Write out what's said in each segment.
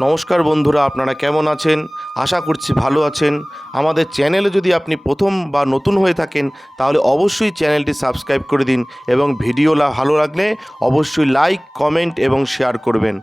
নমস্কার বন্ধুরা, আপনারা কেমন আছেন? আশা করছি ভালো আছেন। আমাদের চ্যানেলে যদি আপনি প্রথম বা নতুন হয়ে থাকেন, তাহলে অবশ্যই চ্যানেলটি সাবস্ক্রাইব করে দিন এবং ভিডিওলা ভালো লাগলে অবশ্যই লাইক, কমেন্ট এবং শেয়ার করবেন।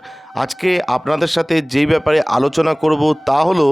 আজকে আপনাদের সাথে যেই ব্যাপারে আলোচনা করব তা হলো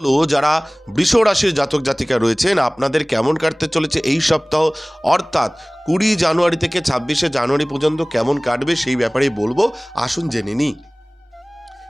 হলো, যারা বৃষ রাশির জাতক জাতিকা রয়েছেন, আপনাদের কেমন কাটতে চলেছে এই সপ্তাহ? অর্থাৎ কুড়ি জানুয়ারি থেকে ছাব্বিশে জানুয়ারি পর্যন্ত কেমন কাটবে সেই ব্যাপারেই বলব। আসুন জেনে নিই।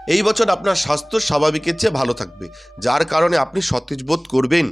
এই বছর আপনার স্বাস্থ্য স্বাভাবিকের চেয়ে ভালো থাকবে, যার কারণে আপনি সতেজ বোধ করবেন।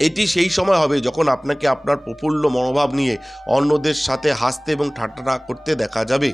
এটি সেই সময় হবে যখন আপনাকে আপনার প্রফুল্ল মনোভাব নিয়ে অন্যদের সাথে হাসতে এবং ঠাট্টা করতে দেখা যাবে।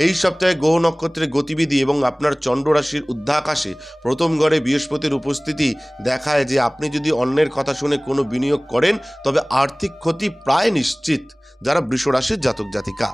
এই সপ্তাহে গ্রহ নক্ষত্রের গতিবিধি এবং আপনার চন্দ্র রাশির উদ্ধাকাশে প্রথম ঘরে বৃহস্পতির উপস্থিতি দেখায় যে আপনি যদি অন্যের কথা শুনে কোনো বিনিয়োগ করেন, তবে আর্থিক ক্ষতি প্রায় নিশ্চিত, যারা বৃষরাশির জাতক জাতিকা।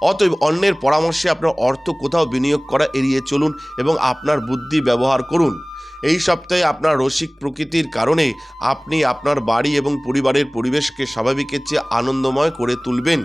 অতএব অন্যের পরামর্শে আপনার অর্থ কোথাও বিনিয়োগ করা এড়িয়ে চলুন এবং আপনার বুদ্ধি ব্যবহার করুন। এই সপ্তাহে আপনার রসিক প্রকৃতির কারণে আপনি আপনার বাড়ি এবং পরিবারের পরিবেশকে স্বাভাবিকের চেয়ে আনন্দময় করে তুলবেন।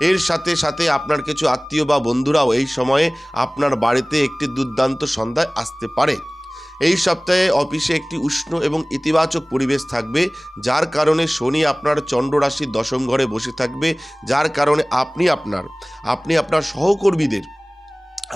এর সাথে সাথে আপনার কিছু আত্মীয় বা বন্ধুরাও এই সময়ে আপনার বাড়িতে একটি দুর্দান্ত সন্ধ্যায় আসতে পারে। এই সপ্তাহে অফিসে একটি উষ্ণ এবং ইতিবাচক পরিবেশ থাকবে, যার কারণে শনি আপনার চন্দ্র রাশির দশম ঘরে বসে থাকবে, যার কারণে আপনি আপনার আপনি আপনার সহকর্মীদের,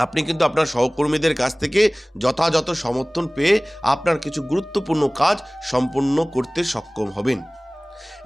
আপনি কিন্তু আপনার সহকর্মীদের কাছ থেকে যথাযথ সমর্থন পেয়ে আপনার কিছু গুরুত্বপূর্ণ কাজ সম্পন্ন করতে সক্ষম হবেন।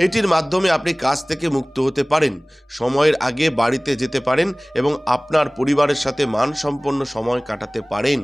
এটির মাধ্যমে আপনি কাজ থেকে মুক্ত হতে পারেন, সময়ের আগে বাড়িতে যেতে পারেন এবং আপনার পরিবারের সাথে মানসম্পন্ন সময় কাটাতে পারেন।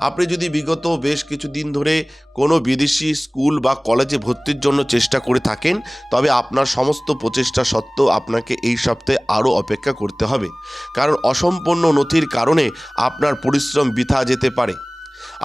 আপনি যদি বিগত বেশ কিছুদিন ধরে কোনো বিদেশি স্কুল বা কলেজে ভর্তির জন্য চেষ্টা করে থাকেন, তবে আপনার সমস্ত প্রচেষ্টা সত্ত্বেও আপনাকে এই সপ্তাহে আরও অপেক্ষা করতে হবে। কারণ অসম্পূর্ণ নথির কারণে আপনার পরিশ্রম বৃথা যেতে পারে।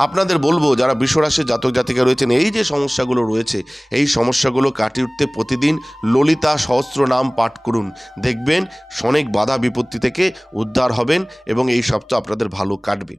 আপনাদের বলব, যারা বিশ্বরাশের জাতক জাতিকা রয়েছেন, এই যে সমস্যাগুলো রয়েছে, এই সমস্যাগুলো কাটিয়ে উঠতে প্রতিদিন ললিতা সহস্র নাম পাঠ করুন। দেখবেন অনেক বাধা বিপত্তি থেকে উদ্ধার হবেন এবং এই সপ্তাহ আপনাদের ভালো কাটবে।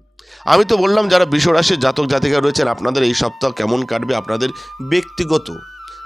আমি তো বললাম, যারা বিশ্বরাশের জাতক জাতিকা রয়েছেন, আপনাদের এই সপ্তাহ কেমন কাটবে? আপনাদের ব্যক্তিগত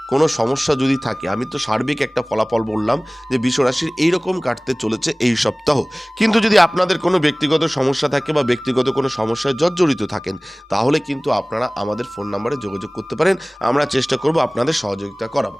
কোনো সমস্যা যদি থাকে, আমি তো সার্বিক একটা ফলাফল বললাম যে বিশ্বরাশির এইরকম কাটতে চলেছে এই সপ্তাহ। কিন্তু যদি আপনাদের কোনো ব্যক্তিগত সমস্যা থাকে বা ব্যক্তিগত কোনো সমস্যায় জর্জরিত থাকেন, তাহলে কিন্তু আপনারা আমাদের ফোন নাম্বারে যোগাযোগ করতে পারেন। আমরা চেষ্টা করব আপনাদের সহযোগিতা করাবো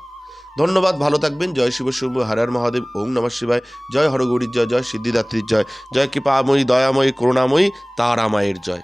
ধন্যবাদ, ভালো থাকবেন। জয় শিব শুভ হরার মহাদেব, ওম নমঃ শিবায়। জয় হরগৌরীর জয় জয় সিদ্ধিদাত্রীর জয়। জয় কৃপাময়ী, দয়াময়ী, করুণাময়ী, তারামায়ের জয়।